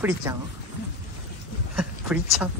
プリちゃん？プリちゃん？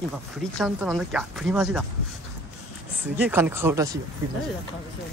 今プリちゃんとなんだっけ？あプリマジだ。すげえ金かかるらしいよプリマジ。誰だったんでしょうね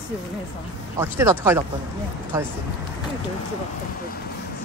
新しいお姉さん。あ来てたって書いてあったね。ね。大勢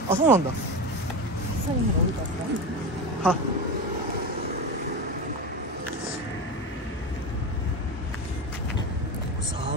あそうなんだ。は？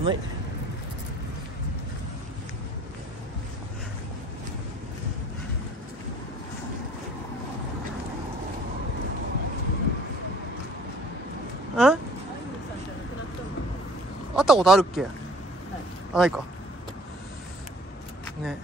寒い。ん会ったことあるっけ、あないか。ね。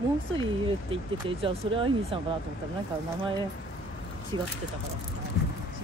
もう一人いるって言っててじゃあそれはアイミーさんかなと思ったらなんか名前違ってたから。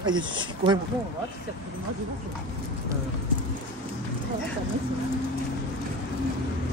あいやごめん、うん、もう私は車自ですよそうん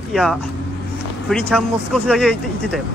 いやプリちゃんも少しだけいていてたよ。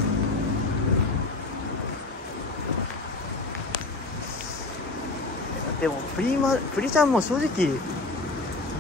でもプリマプリちゃんも正直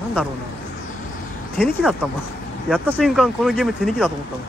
なんだろうな。手抜きだったもん。やった瞬間このゲーム手抜きだと思ったもん。ワ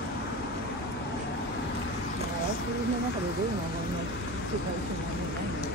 ークの中でどういう名前の世界線がないんだよ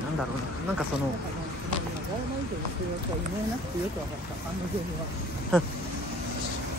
うん。なんだろうな。なんかそのだから長山以上の制約はいないなってよく分かった。あのゲームは。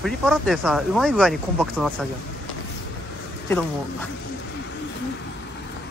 プリパラってさうまい具合にコンパクトになってたじゃんけども。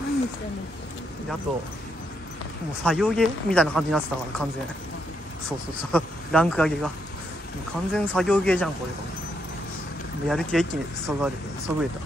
何してんの？であともう作業ゲーみたいな感じになってたから完全。そうそうそう。ランク上げが。完全作業ゲーじゃんこれ。やる気が一気にそがれそぐれた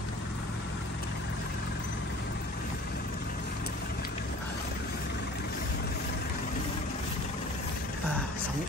寒い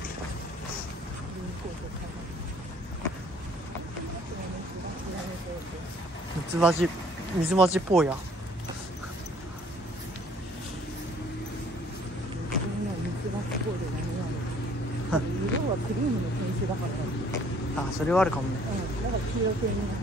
ミツバチ水バチポーヤ色はクリームの品種だから。だあそれはあるかもね。うんだから黄色系にな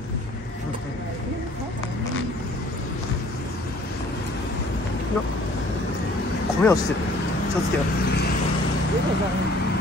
よ米落ちてる。気をつけよう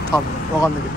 多分わかんないけど。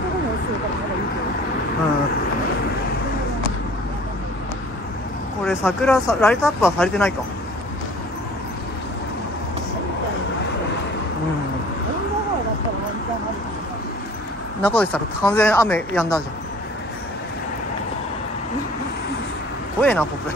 ころに落ちてるからまだいいけどうん。これ桜さライトアップはされてないか。うん。中でしたら完全雨止んだじゃん。怖えなポップ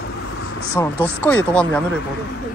そのドスコイで止まんのやめろよボールレイン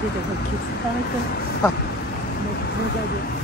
出てもケツためてあもうもう大丈夫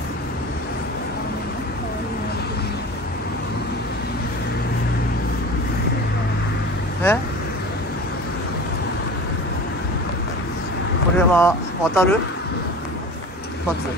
え？これは渡る？待つ。な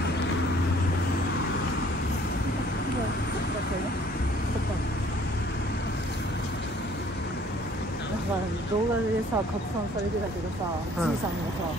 んか動画でさ拡散されてたけどさ、うん。じいさんがさ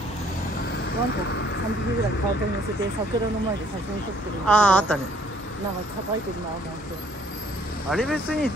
ワンと3匹ぐらいカートに乗せて桜の前で写真撮ってるあああったね。なんか叩いてるなと思って。あれ別に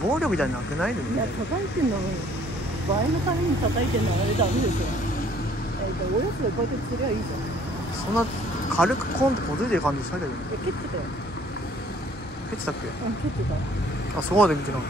暴力じゃなくないでもいやね叩いてんの映えのために叩いてんのあれダメでしょえっとおやつでこうやって釣りゃいいじゃん。そんな軽くコンとこづいてる感じしたけどねえ蹴ってたよ。蹴ってたっけ？うん蹴ってた。あそこまで見てない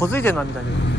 こづいてんなみたいな。だから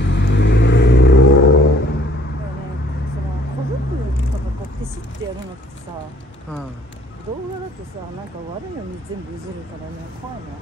ね。その小づくとかこうピシッてやるのってさうん。動画だとさなんか悪いのに全部映るからね怖いな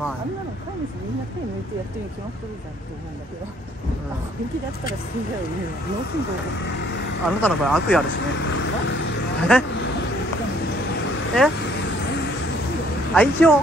まあ。あんなの飼い主みんな手抜いてやってるに決まってるじゃんって思うんだけど、うん。あ本気でやったら死んじゃうよ脳震盪起こあなたの場合悪意あるしね。え？え？愛情？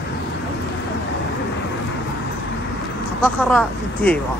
カタカライテーは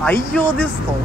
愛情ですと。愛情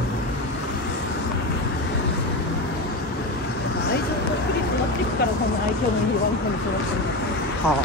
たっぷり詰まってくから愛嬌のいいワンコに育ってる。のは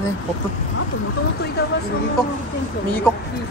あねホップあともともといた場所の右行こう。店長右行こいい人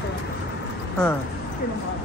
だっていうのもある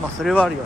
まあそれはあるよ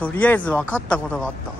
とりあえず分かったことがあった。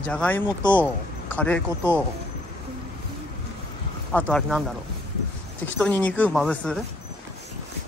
じゃがいもとカレー粉とあとあれなんだろう。適当に肉まぶす？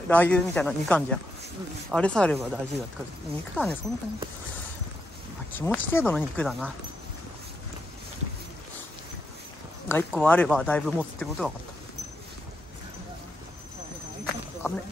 ラー油みたいな肉あんじゃん。あれさえあれば大丈夫だって肉はねそんなに、まあ、気持ち程度の肉だな。が1個あればだいぶ持つってことが分かった。あめ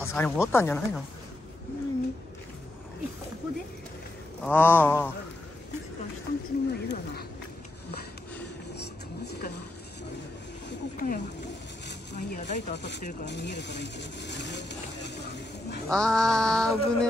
さすがに戻ったんじゃないの？何えここで？ああ。確か人んちの前いるわなちょっと。マジかなここかよまあいいやライト当たってるから見えるからいいけど。あー危ね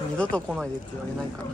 え。二度と来ないでって言われないから。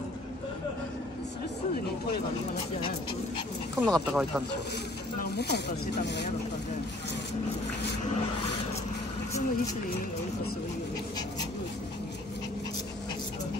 それすぐに取ればいい話じゃないの？来んなかったからたんでしょ。なんかもたもたしてたのが嫌だったんでそのいつでいいのいいとするよさすがに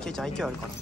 ケイちゃん勢いあるから。知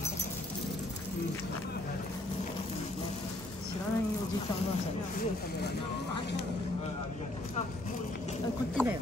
らないおじさんはさすごいカメラあこっちだよ。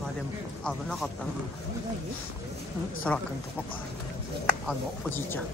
まあでも危なかったな。そらくんとこ。あのおじいちゃん。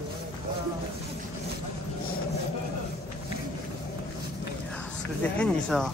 それで変にさ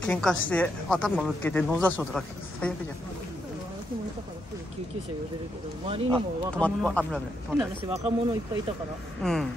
喧嘩して頭ぶっけて脳挫傷とか最悪じゃん。私もいたからすぐ救急車呼べるけど周りにもあ若者止まっ危ない危ない止変な話若者いっぱいいたからたうん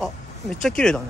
あめっちゃ綺麗だね。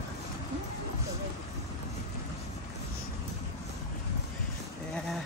え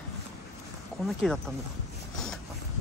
ー、こんな綺麗だったんだ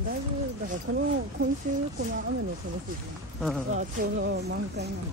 だいぶだからこの今週この雨のこのシーズンはちょうど満開なので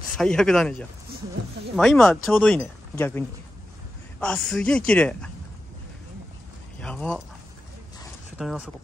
最悪だねじゃあまあ今ちょうどいいね逆に。あすげえ綺麗。やば。それ止めますこれ。